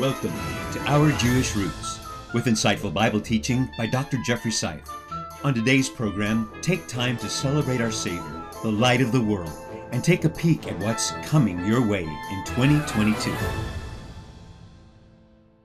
Welcome to Our Jewish Roots with insightful Bible teaching by Dr. Jeffrey Seif. On today's program, take time to celebrate our Savior, the light of the world, and take a peek at what's coming your way in 2022.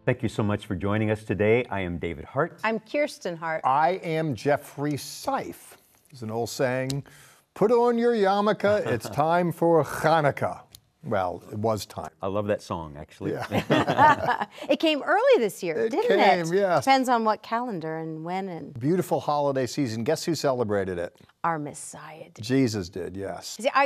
Thank you so much for joining us today. I am David Hart. I'm Kirsten Hart. I am Jeffrey Seif. There's an old saying, put on your yarmulke, it's time for Hanukkah. Well, it was time. I love that song, actually. Yeah. It came early this year, It didn't came, it? yes. Depends on what calendar and when and Beautiful holiday season. Guess who celebrated it? our Messiah. did. Jesus did, yes. See, I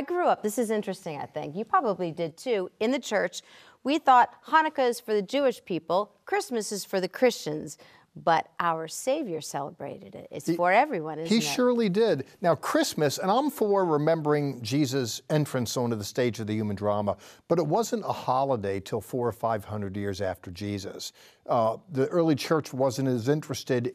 grew up, this is interesting, I think. You probably did too. In the church, we thought Hanukkah is for the Jewish people, Christmas is for the Christians. But our Savior celebrated it. It's for everyone, isn't He it? He surely did. Now, Christmas, and I'm for remembering Jesus' entrance onto the stage of the human drama, but it wasn't a holiday till four or five hundred years after Jesus. Uh, the early church wasn't as interested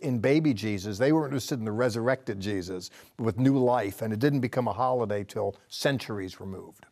in baby Jesus. They were interested in the resurrected Jesus with new life, and it didn't become a holiday till centuries removed.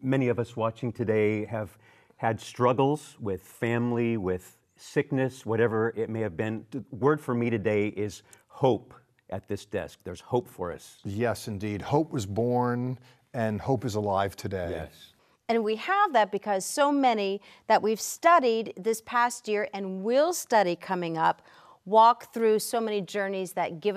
Many of us watching today have had struggles with family, with sickness, whatever it may have been. The word for me today is hope at this desk. There's hope for us. Yes, indeed. Hope was born, and hope is alive today. Yes. And we have that because so many that we've studied this past year and will study coming up walk through so many journeys that give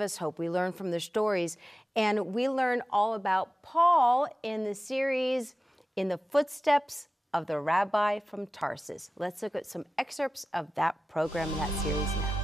us hope. We learn from their stories. And we learn all about Paul in the series In the Footsteps of the Rabbi from Tarsus. Let's look at some excerpts of that program and that series now.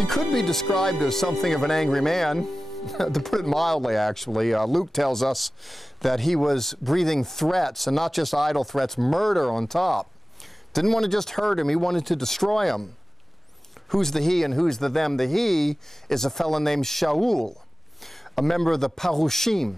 He could be described as something of an angry man, to put it mildly, actually. Uh, Luke tells us that he was breathing threats, and not just idle threats, murder on top. Didn't want to just hurt him, he wanted to destroy him. Who's the he and who's the them? The he is a fellow named Shaul, a member of the Parushim.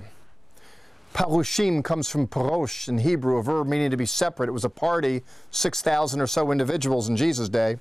Parushim comes from parosh in Hebrew, a verb meaning to be separate. It was a party, 6,000 or so individuals in Jesus' day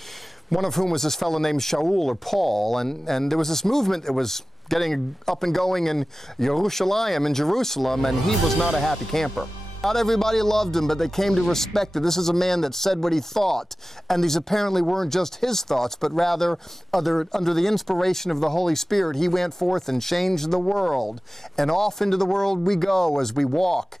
one of whom was this fellow named Shaul or Paul, and, and there was this movement that was getting up and going in Jerusalem, in Jerusalem, and he was not a happy camper. Not everybody loved him, but they came to respect it. This is a man that said what he thought, and these apparently weren't just his thoughts, but rather other, under the inspiration of the Holy Spirit, he went forth and changed the world. And off into the world we go as we walk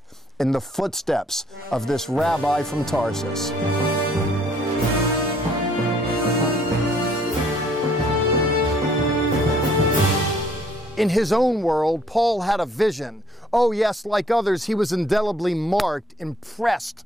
in the footsteps of this rabbi from Tarsus. In his own world, Paul had a vision. Oh, yes, like others, he was indelibly marked, impressed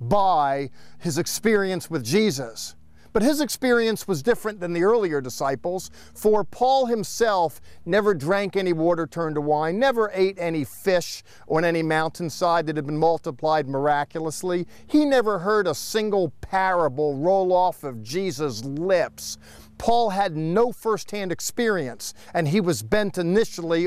by his experience with Jesus. But his experience was different than the earlier disciples, for Paul himself never drank any water turned to wine, never ate any fish on any mountainside that had been multiplied miraculously. He never heard a single parable roll off of Jesus' lips. Paul had no firsthand experience, and he was bent initially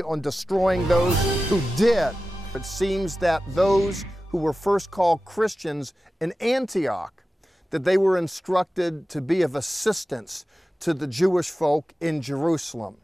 on destroying those who did. It seems that those who were first called Christians in Antioch, that they were instructed to be of assistance to the Jewish folk in Jerusalem.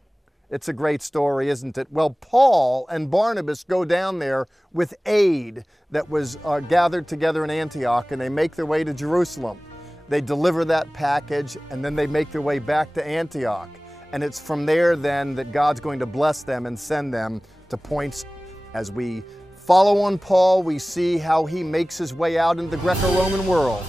It's a great story, isn't it? Well, Paul and Barnabas go down there with aid that was uh, gathered together in Antioch, and they make their way to Jerusalem. They deliver that package, and then they make their way back to Antioch. And it's from there then that God's going to bless them and send them to points as we follow on Paul, we see how he makes his way out in the Greco Roman world.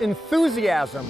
Enthusiasm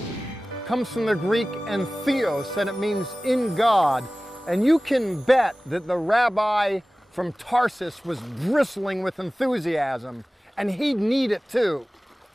comes from the Greek entheos, and it means in God. And you can bet that the rabbi from Tarsus was bristling with enthusiasm, and he'd need it too.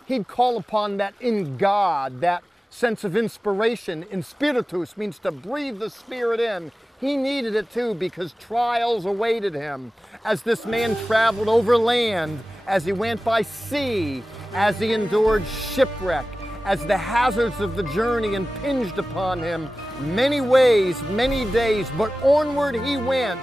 He'd call upon that in God, that sense of inspiration. In spiritus means to breathe the Spirit in. He needed it too because trials awaited him as this man traveled over land, as he went by sea, as he endured shipwreck, as the hazards of the journey impinged upon him many ways, many days, but onward he went,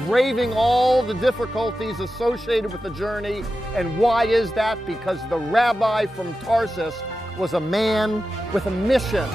braving all the difficulties associated with the journey. And why is that? Because the rabbi from Tarsus was a man with a mission.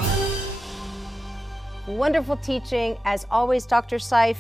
Wonderful teaching, as always, Dr. Seif.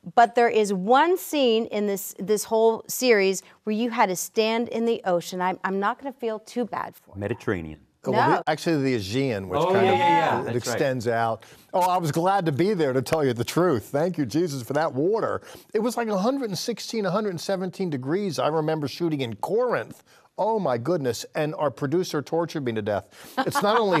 But there is one scene in this this whole series where you had to stand in the ocean. I'm, I'm not going to feel too bad for you. Mediterranean. Well, No. the- actually, the Aegean, which Oh, kind yeah, of yeah, yeah. it That's right. extends out. Oh, I was glad to be there to tell you the truth. Thank you, Jesus, for that water. It was like 116, 117 degrees. I remember shooting in Corinth. Oh my goodness. And our producer tortured me to death. It's not only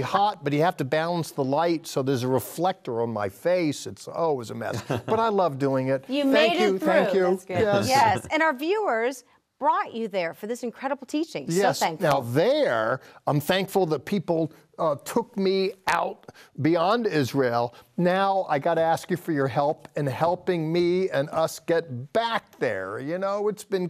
hot, but you have to balance the light, so there's a reflector on my face. It's oh, it was a mess. But I love doing it. You thank made you, it through. Thank you. That's good. Yes. yes. And our viewers brought you there for this incredible teaching. Yes. So thankful. Now there, I'm thankful that people uh, took me out beyond Israel. Now I got to ask you for your help in helping me and us get back there. You know, it's been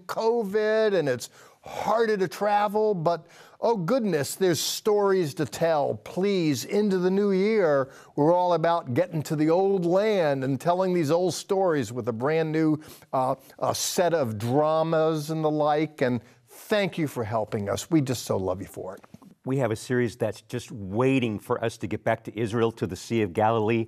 COVID and it's harder to travel, but oh goodness, there's stories to tell. Please, into the new year, we're all about getting to the old land and telling these old stories with a brand new uh, uh, set of dramas and the like. And thank you for helping us. We just so love you for it. We have a series that's just waiting for us to get back to Israel, to the Sea of Galilee,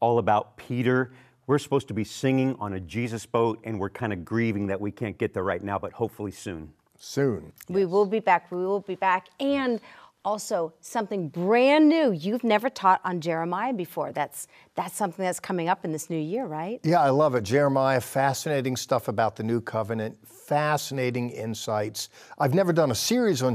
all about Peter. We're supposed to be singing on a Jesus boat, and we're kind of grieving that we can't get there right now, but hopefully soon. Soon. We will be back. We will be back. And also something brand new you've never taught on Jeremiah before. That's that's something that's coming up in this new year, right? Yeah, I love it. Jeremiah, fascinating stuff about the new covenant, fascinating insights. I've never done a series on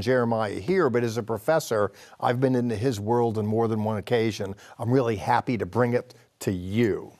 Jeremiah here, but as a professor, I've been into his world on more than one occasion. I'm really happy to bring it to you.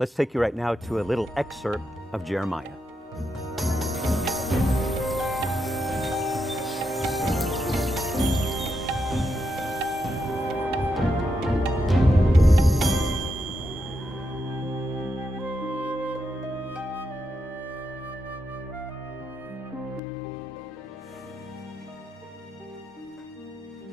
Let's take you right now to a little excerpt of Jeremiah.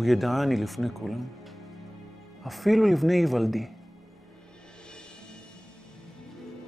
הוא ידעני לפני כולם, אפילו לבני היוולדי.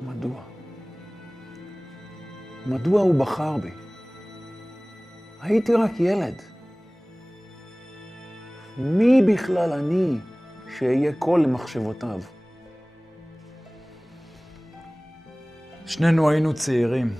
מדוע? מדוע הוא בחר בי? הייתי רק ילד. מי בכלל אני שאהיה קול למחשבותיו? שנינו היינו צעירים.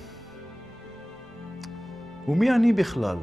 ומי אני בכלל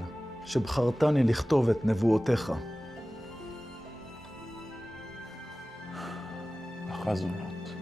שבחרתני לכתוב את נבואותיך? החזונות.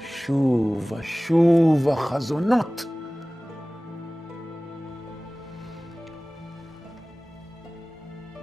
שוב ושוב החזונות.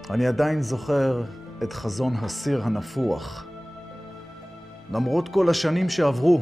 אני עדיין זוכר את חזון הסיר הנפוח. למרות כל השנים שעברו,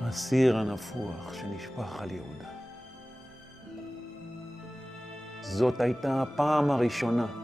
הסיר הנפוח שנשפך על יהודה. זאת הייתה הפעם הראשונה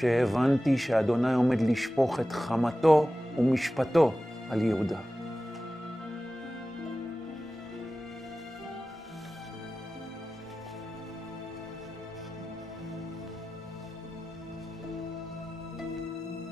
שהבנתי שאדוני עומד לשפוך את חמתו ומשפטו על יהודה.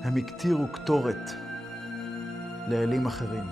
הם הקטירו קטורת לאלים אחרים.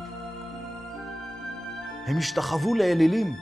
הם השתחוו לאלילים,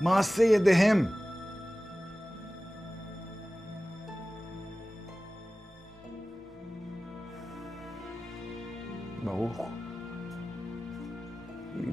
מעשה ידיהם.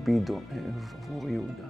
ליבי דואב עבור יהודה.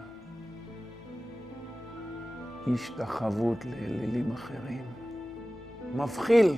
השתחוות לאלילים אחרים. מבחיל.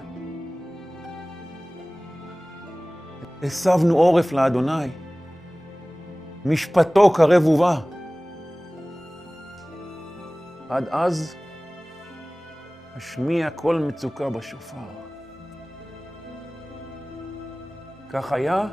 הסבנו עורף לאדוני. משפטו קרב ובא. עד אז אשמיע קול מצוקה בשופר. כך היה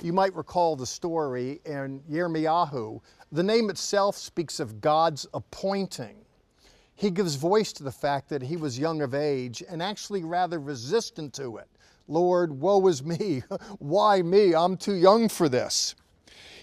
You might recall the story in Yirmiyahu. The name itself speaks of God's appointing. He gives voice to the fact that he was young of age and actually rather resistant to it. Lord, woe is me. Why me? I'm too young for this.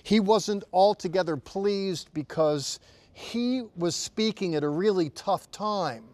He wasn't altogether pleased because he was speaking at a really tough time.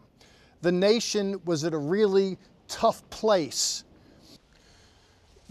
The nation was at a really tough place.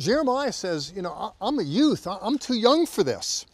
Jeremiah says, You know, I'm a youth, I'm too young for this.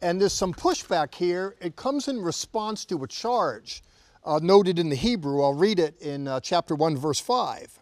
And there's some pushback here. It comes in response to a charge uh, noted in the Hebrew. I'll read it in uh, chapter 1, verse 5.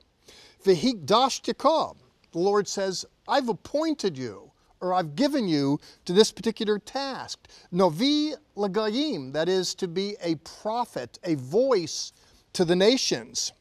Vehikdash Jacob. The Lord says, I've appointed you, or I've given you to this particular task. Novi Lagayim, that is to be a prophet, a voice to the nations.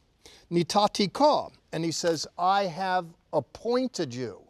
Nitati Ka. And he says, I have appointed you.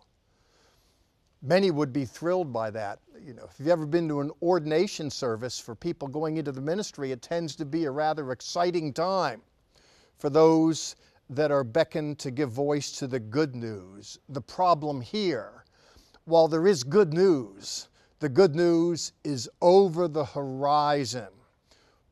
Many would be thrilled by that. You know, if you've ever been to an ordination service for people going into the ministry, it tends to be a rather exciting time for those that are beckoned to give voice to the good news. The problem here, while there is good news, the good news is over the horizon.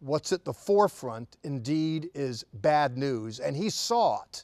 What's at the forefront, indeed, is bad news. And he saw it.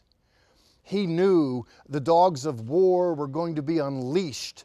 He knew the dogs of war were going to be unleashed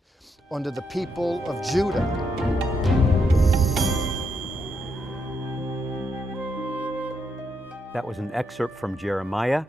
onto the people of Judah. That was an excerpt from Jeremiah,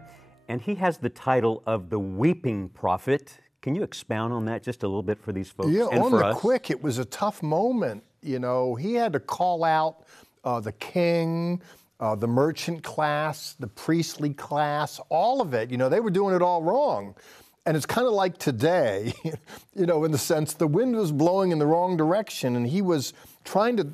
and he has the title of the Weeping Prophet. Can you expound on that just a little bit for these folks Yeah, and on for the us? quick, it was a tough moment. You know, he had to call out uh, the king, uh, the merchant class, the priestly class, all of it. You know, they were doing it all wrong. And it's kind of like today, you know, in the sense the wind was blowing in the wrong direction and he was trying to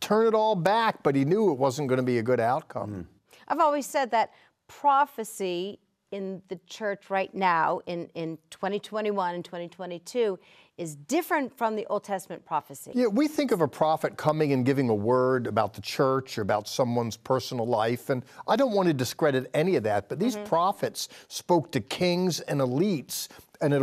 turn it all back, but he knew it wasn't going to be a good outcome. Mm. I've always said that prophecy in the church right now, in, in 2021 and 2022, is different from the Old Testament prophecy. Yeah, we think of a prophet coming and giving a word about the church or about someone's personal life, and I don't want to discredit any of that, but these mm-hmm. prophets spoke to kings and elites, and it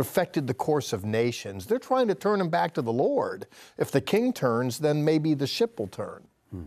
affected the course of nations. They're trying to turn them back to the Lord. If the king turns, then maybe the ship will turn. Hmm.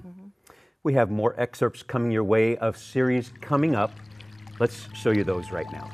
We have more excerpts coming your way of series coming up. Let's show you those right now.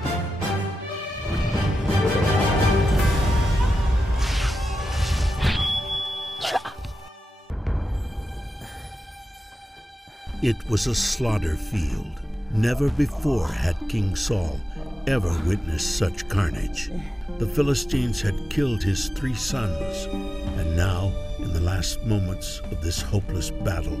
Was a slaughter field. Never before had King Saul ever witnessed such carnage. The Philistines had killed his three sons, and now, in the last moments of this hopeless battle,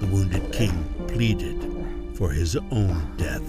the wounded king pleaded for his own death.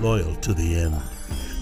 Loyal to the end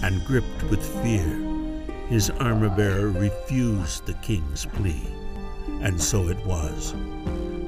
and gripped with fear, his armor bearer refused the king's plea. And so it was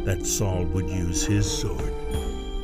that Saul would use his sword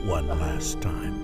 one last time.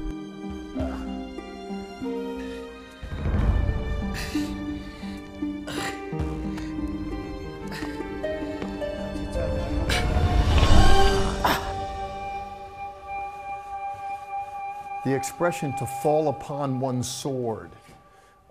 The expression to fall upon one's sword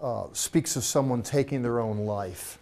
uh, speaks of someone taking their own life.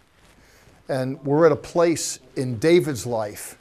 And we're at a place in David's life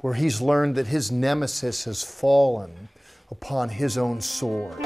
where he's learned that his nemesis has fallen upon his own sword.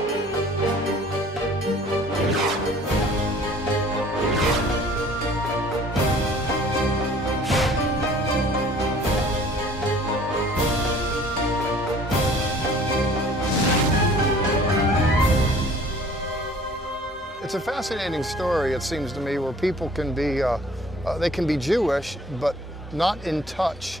It's a fascinating story, it seems to me, where people can be, uh, uh, they can be Jewish, but not in touch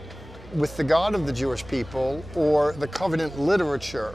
with the God of the Jewish people or the covenant literature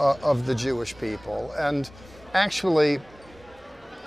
uh, of the Jewish people. And actually,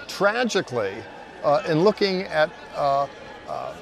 tragically, uh, in looking at uh, uh,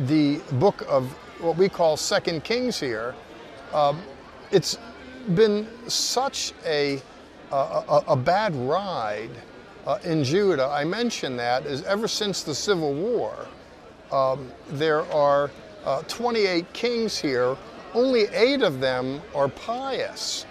the book of what we call Second Kings here, um, it's been such a, a, a bad ride uh, in Judah. I mention that is ever since the Civil War, um, there are uh, 28 kings here. Only eight of them are pious.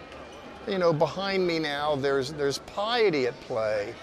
You know, behind me now, there's there's piety at play.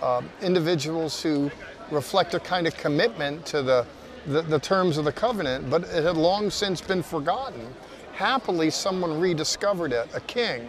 Uh, individuals who reflect a kind of commitment to the, the, the terms of the covenant, but it had long since been forgotten. Happily, someone rediscovered it, a king.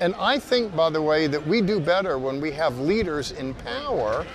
And I think, by the way, that we do better when we have leaders in power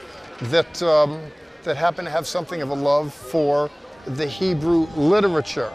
that, um, that happen to have something of a love for the Hebrew literature.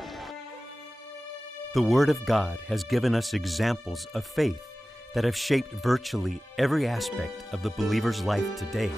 The Word of God has given us examples of faith that have shaped virtually every aspect of the believer's life today.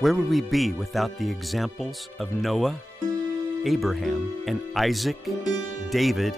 Where would we be without the examples of Noah, Abraham, and Isaac, David,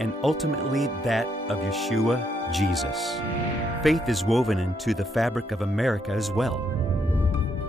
and ultimately that of Yeshua, Jesus? Faith is woven into the fabric of America as well.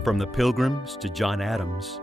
From the Pilgrims to John Adams,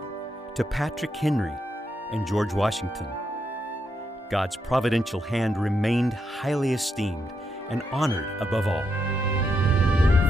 to Patrick Henry and George Washington. God's providential hand remained highly esteemed and honored above all.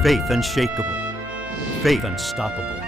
Faith unshakable, faith unstoppable,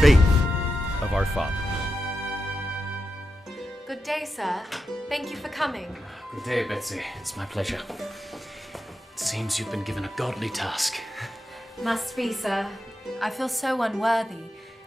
faith of our fathers. Good day, sir. Thank you for coming. Good day, Betsy. It's my pleasure. It seems you've been given a godly task. Must be, sir. I feel so unworthy.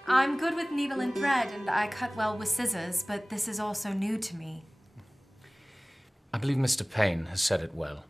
I'm good with needle and thread, and I cut well with scissors, but this is also new to me. I believe Mr. Payne has said it well.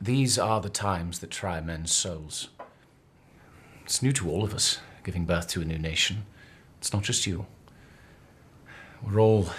These are the times that try men's souls. It's new to all of us, giving birth to a new nation. It's not just you. We're all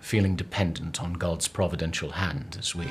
feeling dependent on God's providential hand as we.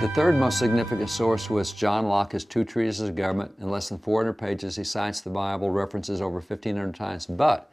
The third most significant source was John Locke, his two treatises of government. In less than 400 pages, he cites the Bible, references over 1,500 times, but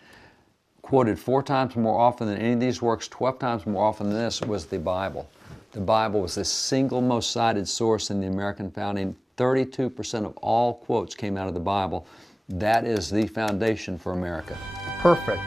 quoted four times more often than any of these works, 12 times more often than this, was the Bible. The Bible was the single most cited source in the American founding. 32% of all quotes came out of the Bible. That is the foundation for America. Perfect.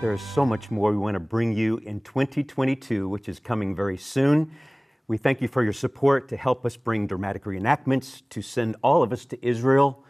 There is so much more we want to bring you in 2022, which is coming very soon. We thank you for your support to help us bring dramatic reenactments, to send all of us to Israel.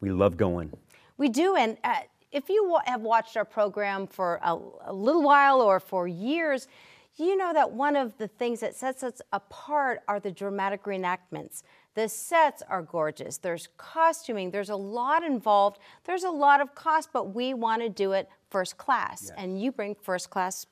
We love going. We do, and uh, if you have watched our program for a, a little while or for years, you know that one of the things that sets us apart are the dramatic reenactments. The sets are gorgeous. There's costuming. There's a lot involved. There's a lot of cost, but we want to do it first class. Yes. And you bring first class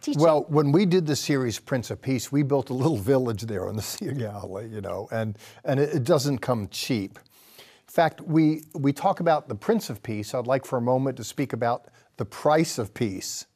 teaching. Well, when we did the series Prince of Peace, we built a little village there on the Sea of Galilee, you know, and, and it, it doesn't come cheap. In fact, we, we talk about the Prince of Peace. I'd like for a moment to speak about the price of peace.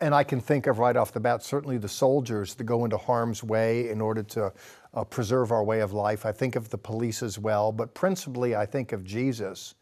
And I can think of right off the bat, certainly the soldiers that go into harm's way in order to uh, preserve our way of life. I think of the police as well, but principally I think of Jesus.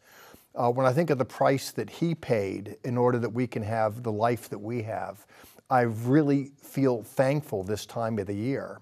Uh, when I think of the price that he paid in order that we can have the life that we have, I really feel thankful this time of the year.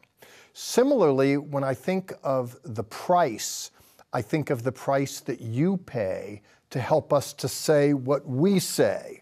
Similarly, when I think of the price, I think of the price that you pay to help us to say what we say.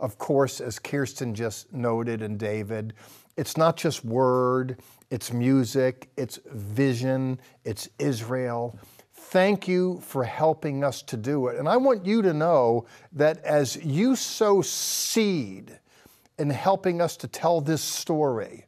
Of course, as Kirsten just noted and David, it's not just word, it's music, it's vision, it's Israel. Thank you for helping us to do it. And I want you to know that as you sow seed in helping us to tell this story,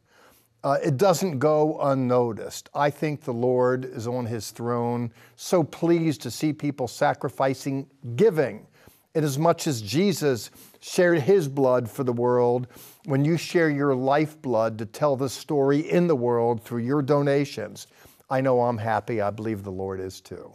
uh, it doesn't go unnoticed. I think the Lord is on his throne, so pleased to see people sacrificing, giving. And as much as Jesus shared his blood for the world, when you share your lifeblood to tell the story in the world through your donations, I know I'm happy. I believe the Lord is too.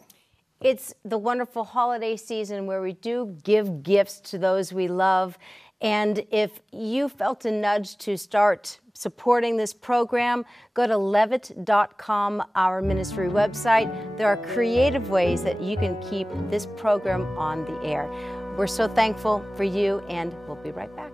It's the wonderful holiday season where we do give gifts to those we love. And if you felt a nudge to start supporting this program, go to levitt.com, our ministry website. There are creative ways that you can keep this program on the air. We're so thankful for you, and we'll be right back.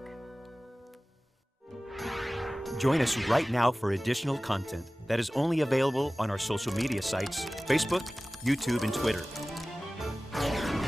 Join us right now for additional content that is only available on our social media sites Facebook, YouTube, and Twitter.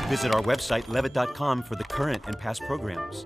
Visit our website, levitt.com, for the current and past programs,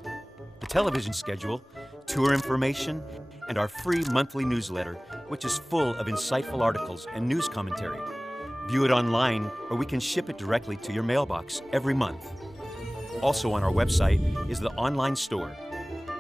the television schedule, tour information, and our free monthly newsletter, which is full of insightful articles and news commentary. View it online, or we can ship it directly to your mailbox every month. Also on our website is the online store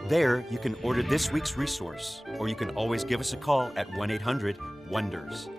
there, you can order this week's resource, or you can always give us a call at 1 800 WONDERS.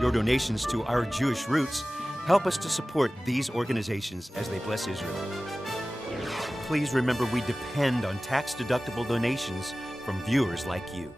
Your donations to Our Jewish Roots help us to support these organizations as they bless Israel. Please remember we depend on tax deductible donations from viewers like you.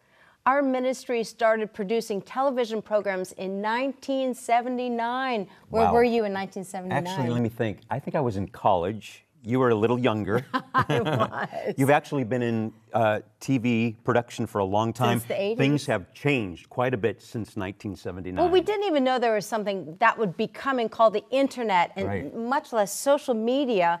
Our ministry started producing television programs in 1979. Where Wow. were you in 1979? Actually, let me think. I think I was in college. You were a little younger. I was. You've actually been in uh, TV production for a long time. Since the 80s? Things have changed quite a bit since 1979. Well, we didn't even know there was something that would be coming called the internet and Right. much less social media.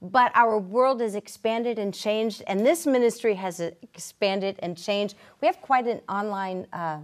But our world has expanded and changed, and this ministry has expanded and changed. We have quite an online uh,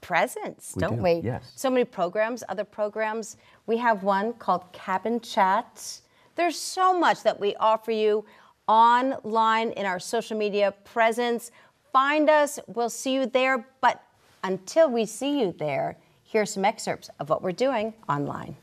presence, We don't do, we? yes. So many programs, other programs. We have one called Cabin Chat. There's so much that we offer you online in our social media presence. Find us, we'll see you there. But until we see you there, here are some excerpts of what we're doing online.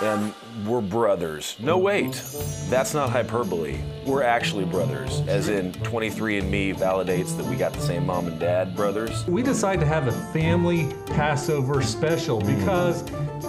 and we're brothers. No, wait, that's not hyperbole. We're actually brothers, as in 23andMe validates that we got the same mom and dad brothers. We decided to have a family Passover special because,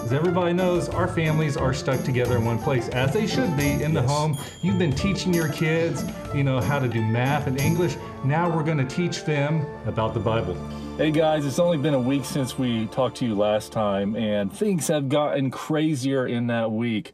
as everybody knows, our families are stuck together in one place, as they should be in the home. You've been teaching your kids, you know, how to do math and English. Now we're going to teach them about the Bible. Hey guys, it's only been a week since we talked to you last time, and things have gotten crazier in that week.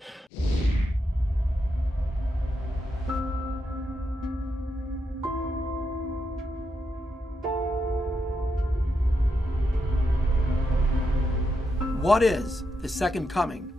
What is the second coming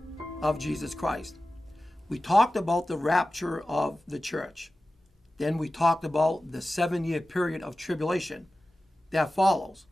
of Jesus Christ? We talked about the rapture of the church. Then we talked about the seven year period of tribulation that follows.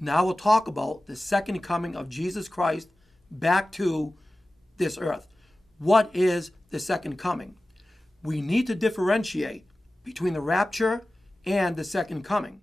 Now we'll talk about the second coming of Jesus Christ back to this earth. What is the second coming? We need to differentiate between the rapture and the second coming.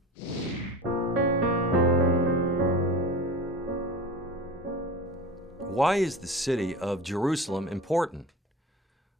Why is the city of Jerusalem important?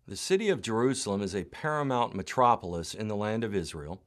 The city of Jerusalem is a paramount metropolis in the land of Israel,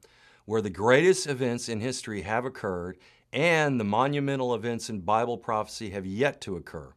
where the greatest events in history have occurred and the monumental events in Bible prophecy have yet to occur.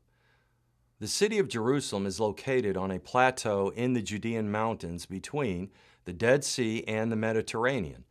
The city of Jerusalem is located on a plateau in the Judean mountains between the Dead Sea and the Mediterranean.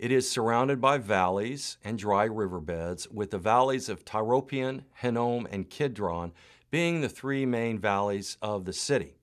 It is surrounded by valleys and dry riverbeds, with the valleys of Tyropoeon, Hinnom, and Kidron being the three main valleys of the city.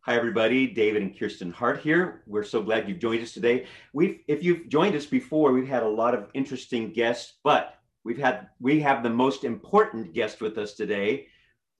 Hi, everybody. David and Kirsten Hart here. We're so glad you've joined us today. We've, if you've joined us before, we've had a lot of interesting guests, but we've had we have the most important guest with us today,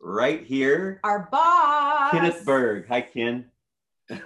right here, Our boss. Kenneth Berg. Hi, Ken.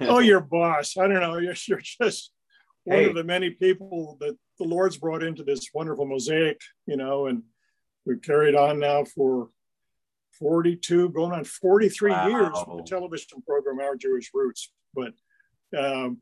oh, your boss. I don't know. You're, you're just one Hey. of the many people that the Lord's brought into this wonderful mosaic, you know, and we've carried on now for 42, going on 43 years with the television program, Our Jewish Roots. But, um,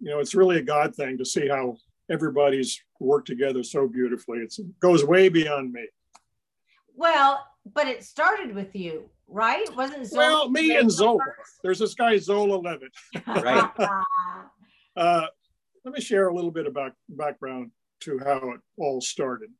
you know, it's really a God thing to see how everybody's worked together so beautifully. It's, it goes way beyond me. Well, but it started with you, right? Wasn't Zola Well, me and Zola. There's this guy Zola Levitt. Right. uh, let me share a little bit about background to how it all started.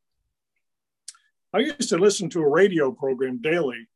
I used to listen to a radio program daily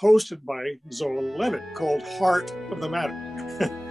hosted by Zola Levitt called Heart of the Matter.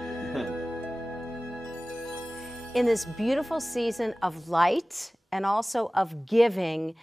in this beautiful season of light and also of giving,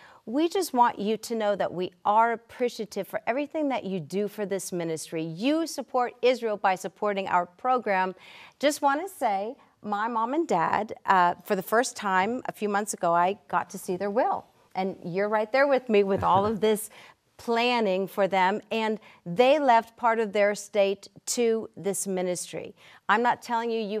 we just want you to know that we are appreciative for everything that you do for this ministry. You support Israel by supporting our program. Just want to say, my mom and dad, uh, for the first time a few months ago, I got to see their will. And you're right there with me with all of this planning for them, and they left part of their estate to this ministry. I'm not telling you you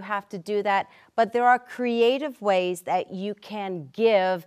have to do that, but there are creative ways that you can give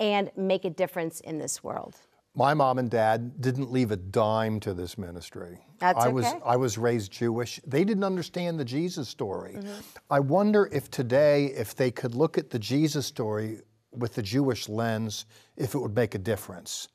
and make a difference in this world. My mom and dad didn't leave a dime to this ministry. That's I okay. was I was raised Jewish. They didn't understand the Jesus story. Mm-hmm. I wonder if today if they could look at the Jesus story with the Jewish lens if it would make a difference.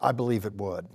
I believe it would.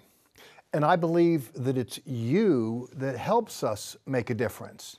And I believe that it's you that helps us make a difference.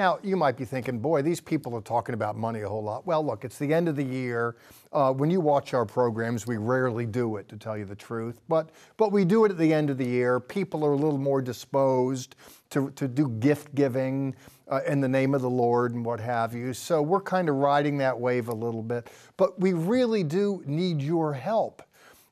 Now, you might be thinking, boy, these people are talking about money a whole lot. Well, look, it's the end of the year. Uh, when you watch our programs, we rarely do it, to tell you the truth. But, but we do it at the end of the year. People are a little more disposed to, to do gift giving uh, in the name of the Lord and what have you. So we're kind of riding that wave a little bit. But we really do need your help.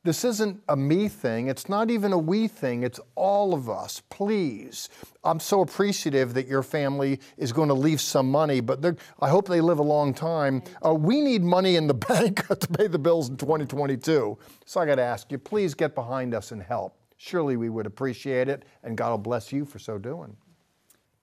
This isn't a me thing. It's not even a we thing. It's all of us. Please. I'm so appreciative that your family is going to leave some money, but I hope they live a long time. Uh, we need money in the bank to pay the bills in 2022. So I got to ask you, please get behind us and help. Surely we would appreciate it, and God will bless you for so doing.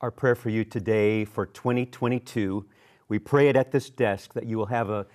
Our prayer for you today for 2022, we pray it at this desk that you will have a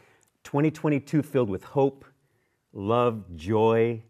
2022 filled with hope love, joy.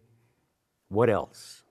What else?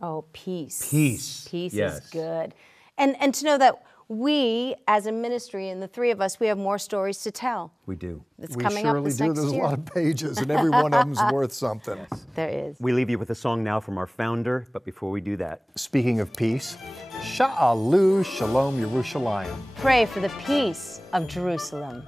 Oh, peace. Peace. Peace yes. is good. And, and to know that we, as a ministry, and the three of us, we have more stories to tell. We do. It's we coming surely up this do. next There's year. a lot of pages, and every one of them's worth something. Yes. There is. We leave you with a song now from our founder, but before we do that, Speaking of peace, Sha'alu Shalom Yerushalayim. Pray for the peace of Jerusalem.